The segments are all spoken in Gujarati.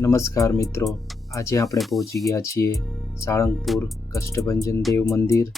નમસ્કાર મિત્રો. આજે આપણે પહોંચી ગયા છીએ સાળંગપુર કષ્ટભંજન દેવ મંદિર,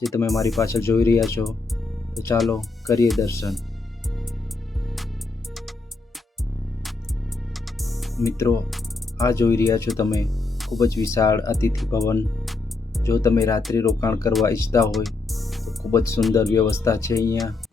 જે તમે મારી પાછળ જોઈ રહ્યા છો. તો ચાલો કરીએ દર્શન. મિત્રો, આ જોઈ રહ્યા છો તમે. ખૂબ જ વિશાળ અતિથિ ભવન. જો તમે રાત્રિ રોકાણ કરવા ઈચ્છતા હોય, તો ખૂબ જ સુંદર વ્યવસ્થા છે અહીંયા.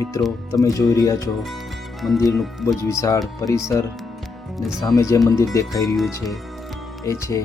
મિત્રો, તમે જોઈ રહ્યા છો, મંદિરનું ખૂબ જ વિશાળ પરિસર અને સામે જે મંદિર દેખાઈ રહ્યું છે, એ છે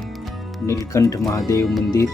નીલકંઠ મહાદેવ મંદિર.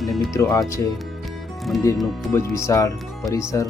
અને મિત્રો, આ છે મંદિરનું ખૂબ જ વિશાળ પરિસર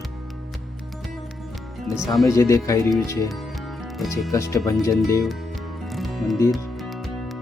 અને સામે જે દેખાઈ રહ્યું છે, એ છે કષ્ટભંજન દેવ મંદિર.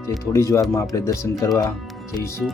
જે થોડી જ વારમાં આપણે દર્શન કરવા જઈશું.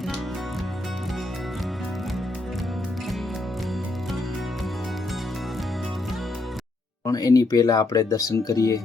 પણ એની પહેલાં આપણે દર્શન કરીએ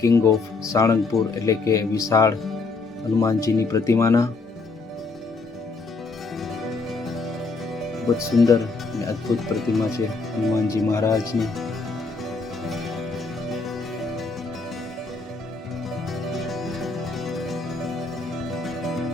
કિંગ ઓફ સાળંગપુર, એટલે કે વિશાળ હનુમાનજીની પ્રતિમાના. ખૂબ જ સુંદર અને અદ્ભુત પ્રતિમા છે હનુમાનજી મહારાજની.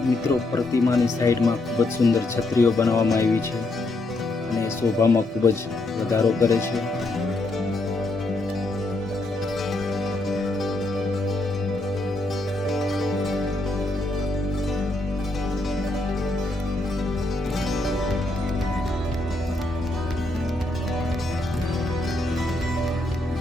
મિત્રો, પ્રતિમાની સાઈડમાં ખૂબ જ સુંદર છત્રીઓ બનાવવામાં આવી છે અને શોભામાં ખૂબ જ વધારો કરે છે.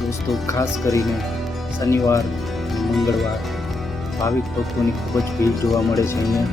દોસ્તો, ખાસ કરીને શનિવાર મંગળવાર ભાવિક ભક્તોની ખૂબ જ ભીડ જોવા મળે છે અહીંયા.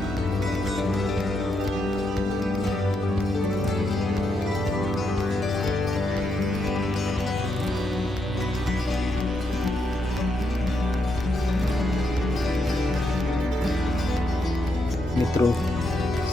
મિત્રો,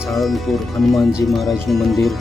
સાળંગપુર હનુમાનજી મહારાજનું મંદિર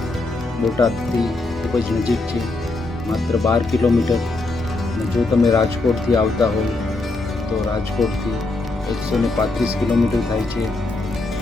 બોટાદથી ખૂબ જ નજીક છે, માત્ર બાર કિલોમીટર. અને જો તમે રાજકોટથી આવતા હો તો રાજકોટથી એકસો ને પાંત્રીસ કિલોમીટર થાય છે.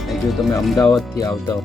અને જો તમે અમદાવાદથી આવતા હો,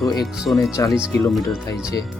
તો એકસો ને ચાલીસ કિલોમીટર થાય છે.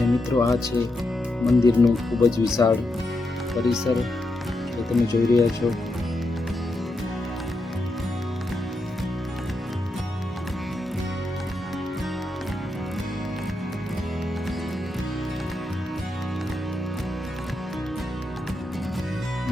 અને મિત્રો, આ છે મંદિરનું ખૂબ જ વિશાળ પરિસર જે તમે જોઈ રહ્યા છો.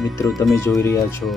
મિત્રો, તમે જોઈ રહ્યા છો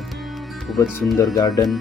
ખૂબ જ સુંદર ગાર્ડન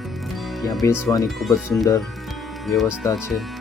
ત્યાં બેસવાની ખૂબ જ સુંદર વ્યવસ્થા છે.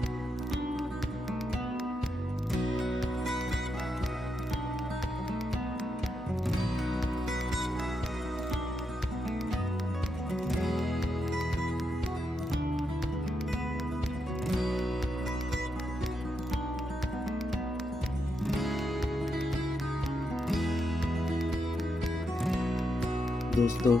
દોસ્તો,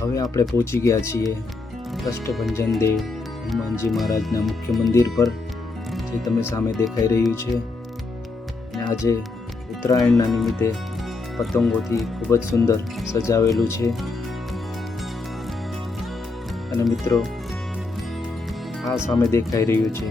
હવે આપણે પહોંચી ગયા છીએ કષ્ટભંજન દેવ હનુમાનજી મહારાજના મુખ્ય મંદિર પર, જે તમે સામે દેખાઈ રહ્યું છે. અને આજે ઉત્તરાયણના નિમિત્તે પતંગોથી ખૂબ જ સુંદર સજાવેલું છે. અને મિત્રો, આ સામે દેખાઈ રહ્યું છે,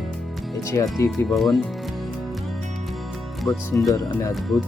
એ છે અતિથિ ભવન. ખૂબ જ સુંદર અને અદ્ભુત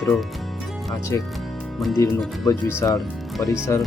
મિત્રો, આ છે મંદિરનું ખૂબ જ વિશાળ પરિસર.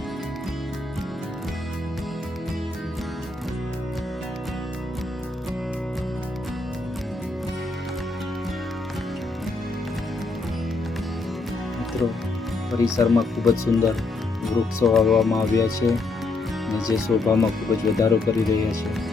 મિત્રો, પરિસરમાં ખૂબ જ સુંદર વૃક્ષો વાવવામાં આવ્યા છે અને જે શોભામાં ખૂબ જ વધારો કરી રહ્યા છે.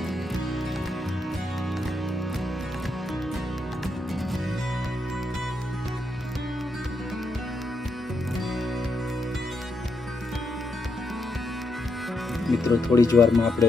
મિત્રો, થોડી જ વારમાં આપણે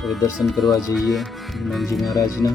હવે દર્શન કરવા જઈએ હનુમાનજી મહારાજના.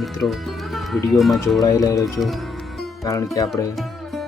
મિત્રો, વિડીયોમાં જોડાયેલા રહેજો, કારણ કે આપણે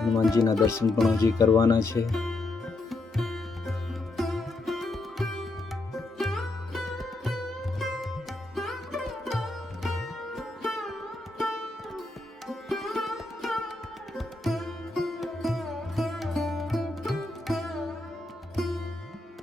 હનુમાનજીના દર્શન પણ હજી કરવાના છે.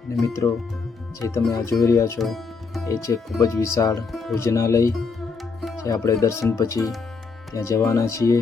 અને મિત્રો, જે તમે આ જોઈ રહ્યા છો, એ છે ખૂબ જ વિશાળ ભોજનાલય, જે આપણે દર્શન પછી ત્યાં જવાના છીએ.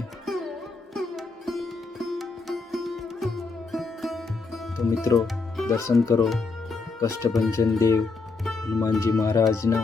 તો મિત્રો, દર્શન કરો કષ્ટભંજન દેવ હનુમાનજી મહારાજના.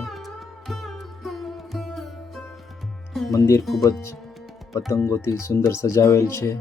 મંદિર ખૂબ જ પતંગોથી સુંદર સજાવેલ છે.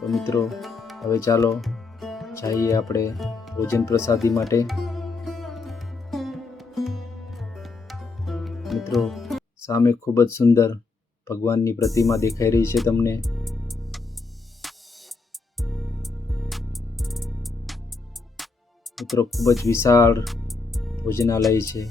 તો મિત્રો, હવે ચાલો, જઈએ આપણે ભોજન પ્રસાદી માટે. મિત્રો, સામે ખૂબ જ સુંદર ભગવાનની પ્રતિમા દેખાઈ રહી છે તમને. મિત્રો, ખૂબ જ વિશાળ ભોજનાલય છે.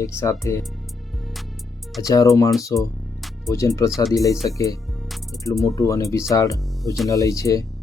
એક સાથે હજારો માણસો ભોજન પ્રસાદી લઈ શકે. એટલું મોટું અને વિશાળ ભોજનાલય છે.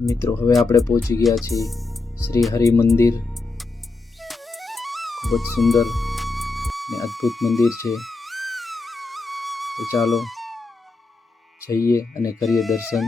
મિત્રો, હવે આપણે પહોંચી ગયા છીએ શ્રી હરિ મંદિર. ખૂબ જ સુંદર અને અદ્ભુત મંદિર છે. તો ચાલો જઈએ અને કરીએ દર્શન.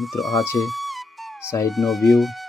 મિત્રો, આ છે સાઈડનો વ્યૂ.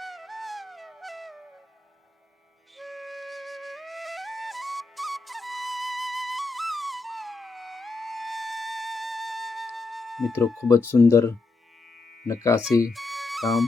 મિત્રો, ખૂબ જ સુંદર, નકાશી કામ.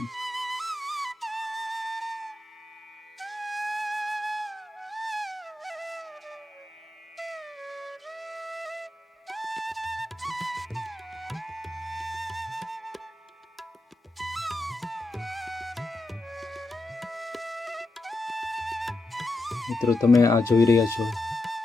મિત્રો, તમે આ જોઈ રહ્યા છો.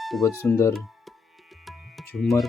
ખૂબ જ સુંદર ઝુમ્મર.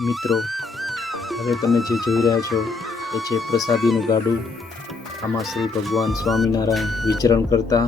મિત્રો, હવે તમે જે જોઈ રહ્યા છો એ છે પ્રસાદીનું ગાડું. આમાં શ્રી ભગવાન સ્વામિનારાયણ વિચરણ કરતા.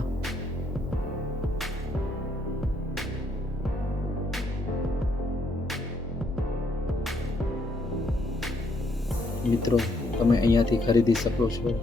મિત્રો, તમે અહીંયાથી ખરીદી શકો છો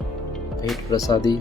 ભેટ પ્રસાદી.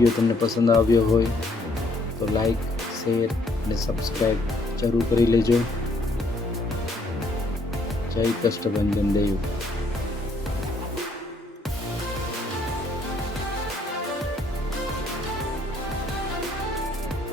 વીડિયો તમને પસંદ આવ્યો હોય, તો લાઈક શેર અને સબસ્ક્રાઈબ જરૂર કરી લેજો. જય કષ્ટભંજન દેવ.